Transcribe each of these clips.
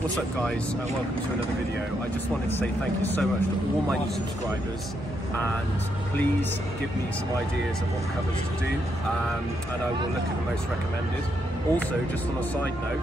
What's up guys, uh, welcome to another video. I just wanted to say thank you so much to all my new subscribers and please give me some ideas of what covers to do um, and I will look at the most recommended. Also, just on a side note,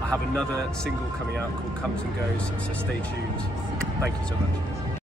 I have another single coming out called Comes and Goes, so stay tuned. Thank you so much.